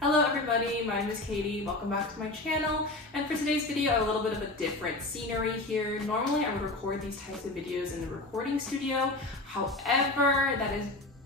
Hello everybody, my name is Katie. Welcome back to my channel. And for today's video, a little bit of a different scenery here. Normally I would record these types of videos in the recording studio. However, that is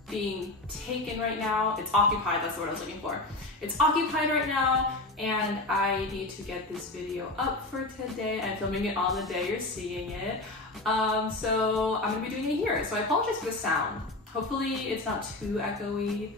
being taken right now. It's occupied, that's the word I was looking for. It's occupied right now and I need to get this video up for today. I'm filming it on the day you're seeing it. Um, so I'm gonna be doing it here. So I apologize for the sound. Hopefully it's not too echoey.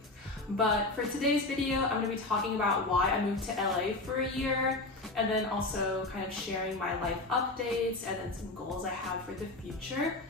But for today's video, I'm gonna be talking about why I moved to LA for a year and then also kind of sharing my life updates and then some goals I have for the future.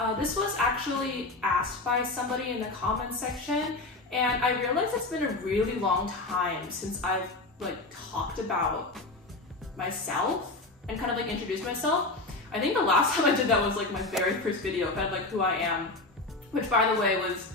Uh, this was actually asked by somebody in the comments section and I realized it's been a really long time since I've like talked about myself and kind of like introduced myself. I think the last time I did that was like my very first video, kind of like who I am, which by the way was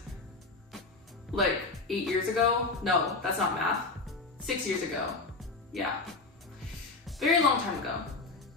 like eight years ago. No, that's not math. Six years ago. Yeah. Very long time ago.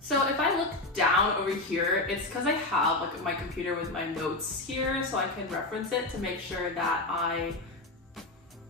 So if I look down over here, it's because I have like my computer with my notes here so I can reference it to make sure that I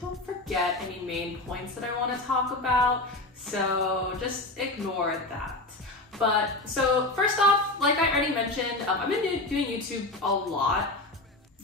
don't forget any main points that I want to talk about. So just ignore that. But so first off, like I already mentioned, um, I've been doing YouTube a lot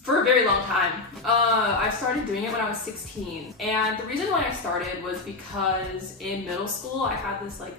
for a very long time. Uh, I started doing it when I was 16. And the reason why I started was because in middle school, I had this like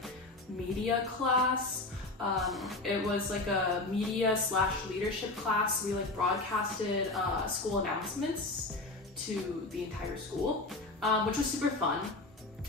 media class. Um, it was like a media slash leadership class. We like broadcasted uh, school announcements to the entire school, um, which was super fun.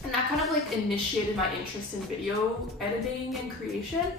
And that kind of like initiated my interest in video editing and creation.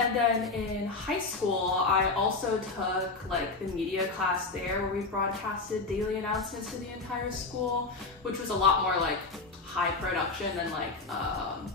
And then in high school, I also took like the media class there where we broadcasted daily announcements to the entire school, which was a lot more like high production than like um,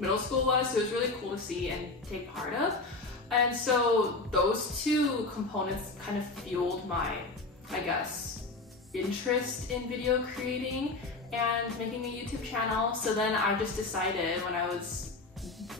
middle school was. So it was really cool to see and take part of. And so those two components kind of fueled my, I guess, interest in video creating and making a YouTube channel. So then I just decided when I was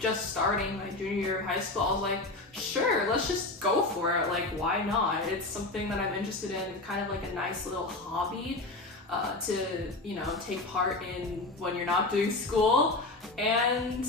just starting my junior year of high school, I was like, sure, let's just go for it. Like, why not? It's something that I'm interested in. Kind of like a nice little hobby uh, to, you know, take part in when you're not doing school. And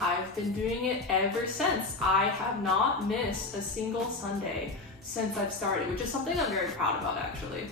I've been doing it ever since. I have not missed a single Sunday since I've started, which is something I'm very proud about actually.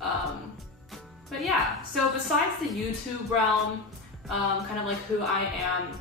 Um, but yeah, so besides the YouTube realm, um, kind of like who I am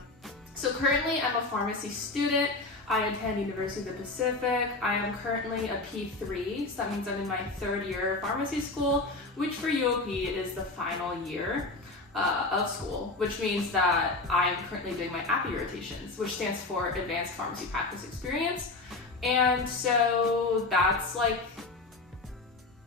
so currently I'm a pharmacy student. I attend University of the Pacific. I am currently a P3, so that means I'm in my third year of pharmacy school, which for UOP is the final year uh, of school, which means that I'm currently doing my APPE rotations, which stands for Advanced Pharmacy Practice Experience. And so that's like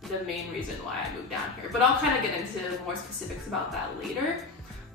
the main reason why I moved down here. But I'll kind of get into more specifics about that later.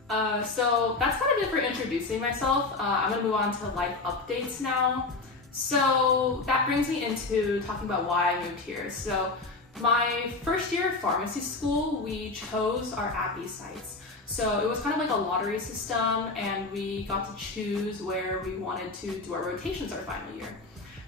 Uh, so that's kind of it for introducing myself. Uh, I'm gonna move on to life updates now. So that brings me into talking about why I moved here. So my first year of pharmacy school, we chose our APPE sites. So it was kind of like a lottery system and we got to choose where we wanted to do our rotations our final year.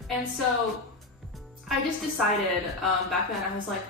And so I just decided um, back then, I was like,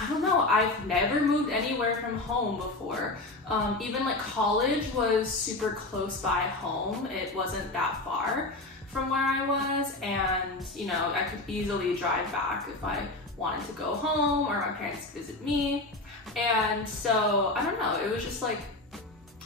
I don't know, I've never moved anywhere from home before. Um, even like college was super close by home. It wasn't that far from where I was and you know, I could easily drive back if I wanted to go home or my parents visit me. And so, I don't know, it was just like,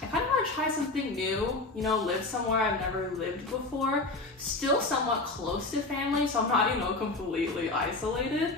I kind of want to try something new, you know, live somewhere I've never lived before. Still somewhat close to family, so I'm not, you know, completely isolated.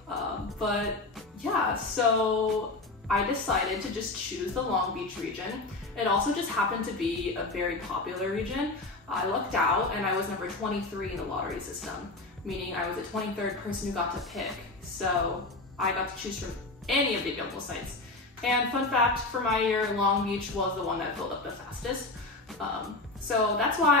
Um, but yeah, so I decided to just choose the Long Beach region. It also just happened to be a very popular region. I looked out and I was number 23 in the lottery system, meaning I was the 23rd person who got to pick. So I got to choose from any of the available sites. And fun fact, for my year, Long Beach was the one that filled up the fastest. Um, so that's why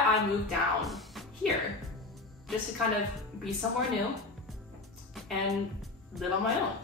I moved down here, just to kind of be somewhere new and live on my own.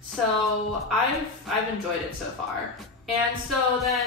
So I've, I've enjoyed it so far. And so then,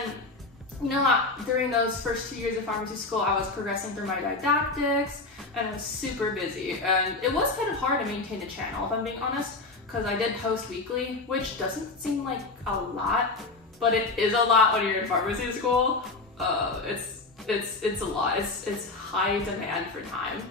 you know, during those first two years of pharmacy school, I was progressing through my didactics and I was super busy. And it was kind of hard to maintain the channel, if I'm being honest. because I did post weekly, which doesn't seem like a lot, but it is a lot when you're in pharmacy school. Uh, it's it's it's a lot. It's it's high demand for time.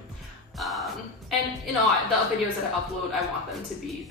Um, and you know, the videos that I upload, I want them to be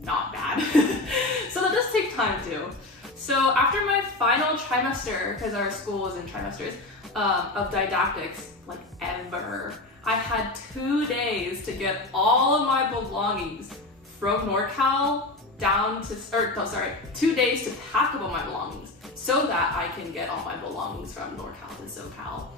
not bad. so that does take time too. So after my final trimester, because our school is in trimesters, um, of didactics, like ever, I had two days to get all of my belongings from NorCal down to, or no, sorry, two days to pack up all my belongings so that I can get all my belongings from NorCal to SoCal,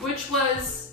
which was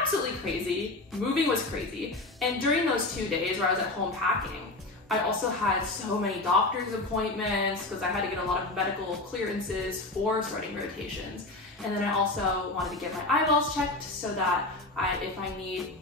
absolutely crazy. Moving was crazy. And during those two days where I was at home packing, I also had so many doctor's appointments because I had to get a lot of medical clearances for starting rotations. And then I also wanted to get my eyeballs checked so that I, if I need,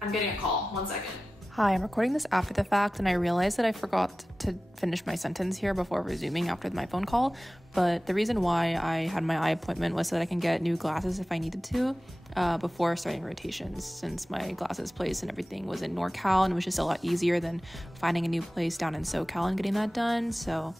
I'm getting a call. One second. Hi, I'm recording this after the fact, and I realized that I forgot to finish my sentence here before resuming after my phone call. But the reason why I had my eye appointment was so that I can get new glasses if I needed to uh, before starting rotations, since my glasses place and everything was in NorCal, and it was just a lot easier than finding a new place down in SoCal and getting that done. So,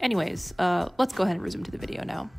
anyways, uh, let's go ahead and resume to the video now.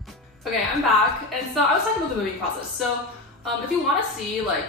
Okay, I'm back, and so I was talking about the moving process. So, um, if you want to see like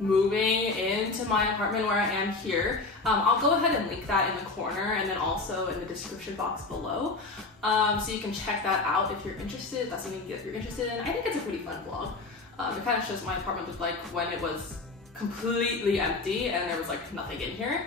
moving into my apartment where I am here. Um, I'll go ahead and link that in the corner and then also in the description box below. Um, so you can check that out if you're interested, if that's something that you're interested in. I think it's a pretty fun vlog. Um, it kind of shows my apartment looked like when it was completely empty and there was like nothing in here.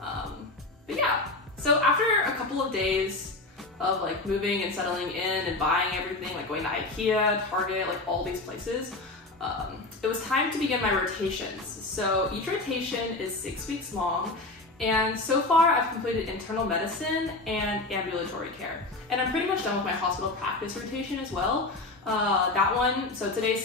Um, but yeah, so after a couple of days of like moving and settling in and buying everything, like going to Ikea, Target, like all these places, um, it was time to begin my rotations. So each rotation is six weeks long, and so far I've completed internal medicine and ambulatory care. And I'm pretty much done with my hospital practice rotation as well. Uh, that one, so today's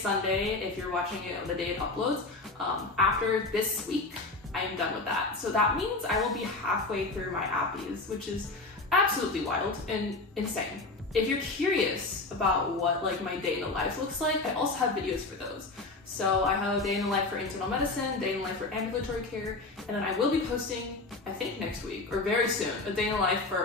Sunday, if you're watching it on the day it uploads, um, after this week, I am done with that. So that means I will be halfway through my APPEs, which is absolutely wild and insane. If you're curious about what like my day in the life looks like, I also have videos for those. So I have a day in the life for internal medicine, day in the life for ambulatory care, and then I will be posting, I think next week or very soon, a day in the life for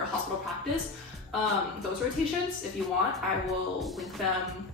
hospital practice. Um, those rotations, if you want, I will link them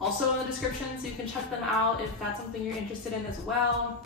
also in the description so you can check them out if that's something you're interested in as well.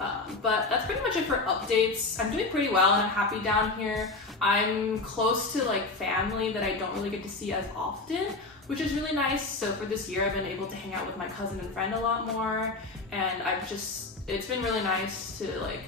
Um, but that's pretty much it for updates. I'm doing pretty well and I'm happy down here. I'm close to like family that I don't really get to see as often, which is really nice. So for this year, I've been able to hang out with my cousin and friend a lot more. And I've just, it's been really nice to like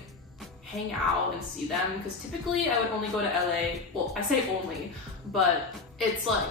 hang out and see them because typically I would only go to LA. Well, I say only, but it's like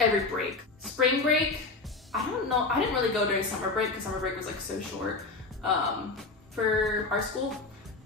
every break. Spring break, I don't know. I didn't really go during summer break because summer break was like so short um, for our school.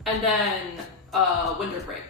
And then uh, winter break.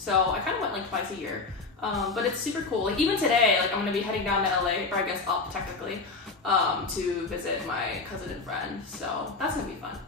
So I kind of went like twice a year. Um, but it's super cool. Like even today, like I'm gonna be heading down to LA, or I guess up technically, um, to visit my cousin and friend. So that's gonna be fun.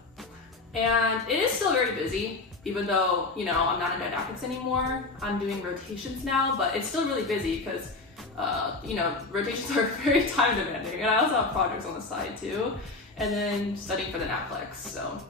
And it is still very busy, even though you know I'm not in didactics anymore. I'm doing rotations now, but it's still really busy because uh, you know rotations are very time demanding, and I also have projects on the side too, and then studying for the NAPLEX. So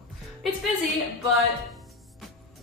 it's busy, but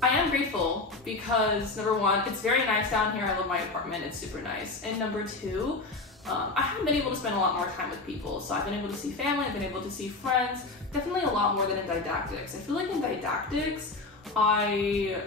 I am grateful because number one, it's very nice down here. I love my apartment, it's super nice. And number two, um, I haven't been able to spend a lot more time with people. So I've been able to see family, I've been able to see friends, definitely a lot more than in didactics. I feel like in didactics, I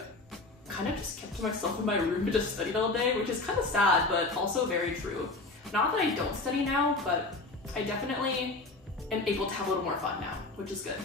kind of just kept to myself in my room and just studied all day, which is kind of sad, but also very true. Not that I don't study now, but I definitely am able to have a little more fun now, which is good.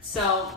So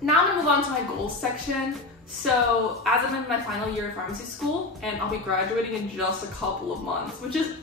now I'm gonna move on to my goals section. So as I'm in my final year of pharmacy school, and I'll be graduating in just a couple of months, which is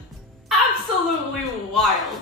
absolutely wild.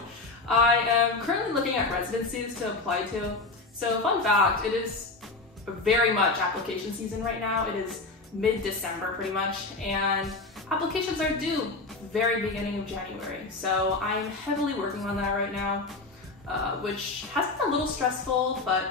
I am currently looking at residencies to apply to. So fun fact, it is very much application season right now. It is mid-December pretty much, and applications are due very beginning of January. So I'm heavily working on that right now, uh, which has been a little stressful, but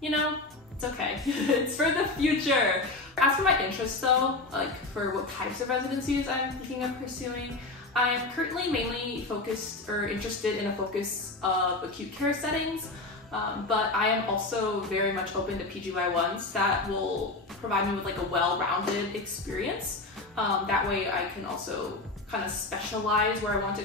you know, it's okay. it's for the future. As for my interests though, like for what types of residencies I'm thinking of pursuing, I am currently mainly focused or interested in a focus of acute care settings. Um, but I am also very much open to PGY1s that will provide me with like a well-rounded experience. Um, that way I can also kind of specialize where I want to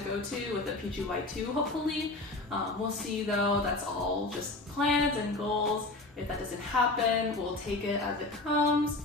go to with a PGY2 hopefully. Um, we'll see though, that's all just plans and goals. If that doesn't happen, we'll take it as it comes.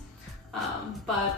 Um, but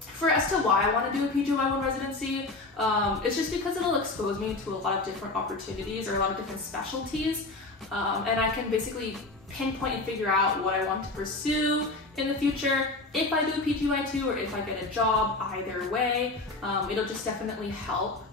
for as to why I want to do a PGY1 residency, um, it's just because it'll expose me to a lot of different opportunities or a lot of different specialties. Um, and I can basically pinpoint and figure out what I want to pursue in the future. If I do a PGY2 or if I get a job, either way, um, it'll just definitely help.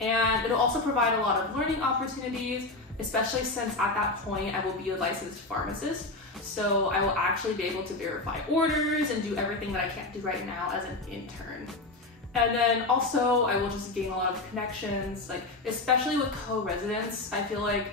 And it'll also provide a lot of learning opportunities, especially since at that point I will be a licensed pharmacist. So I will actually be able to verify orders and do everything that I can't do right now as an intern. And then also I will just gain a lot of connections, like especially with co-residents, I feel like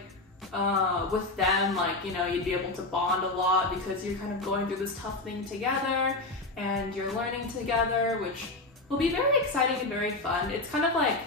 uh, with them, like, you know, you'd be able to bond a lot because you're kind of going through this tough thing together and you're learning together, which will be very exciting and very fun. It's kind of like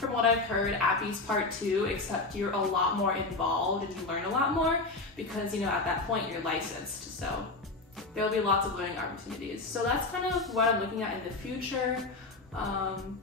from what I've heard, APPEs part two, except you're a lot more involved and you learn a lot more because, you know, at that point you're licensed. So there will be lots of learning opportunities. So that's kind of what I'm looking at in the future. Um,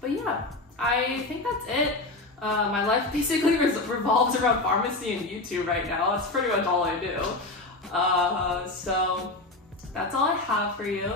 but yeah, I think that's it. Uh, my life basically revolves around pharmacy and YouTube right now. That's pretty much all I do. Uh, so that's all I have for you.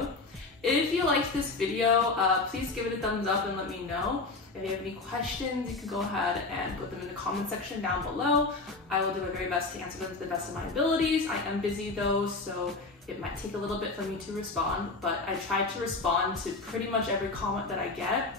If you liked this video, uh, please give it a thumbs up and let me know. If you have any questions, you can go ahead and put them in the comment section down below. I will do my very best to answer them to the best of my abilities. I am busy though, so it might take a little bit for me to respond, but I try to respond to pretty much every comment that I get.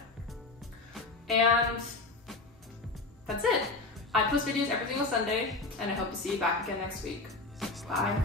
And that's it. I post videos every single Sunday, and I hope to see you back again next week. Bye.